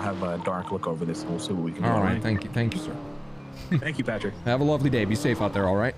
have a dark look over this and we'll see what we can do. All right. Thank you. Thank you, sir. Thank you, Patrick. Have a lovely day. Be safe out there. All right.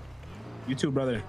You too, brother.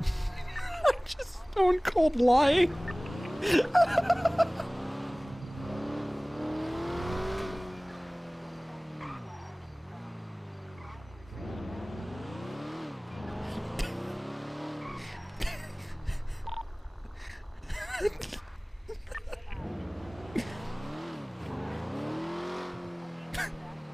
Just stone cold lying.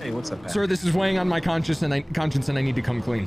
Hey, what's up, Pat? Sir, this is weighing on my conscience and I conscience and I need to come clean.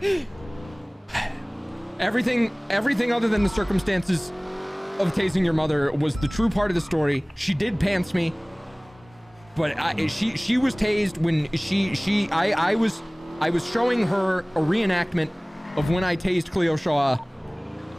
everything everything other than the circumstances of tasing your mother was the true part of the story. She did pants me. But I, mm-hmm. she she was tased when she she I I was I was showing her a reenactment of when I tased Cleo Shaw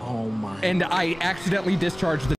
Oh my. and I accidentally discharged the